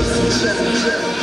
Drop the beat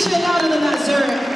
Christian out of the Missouri.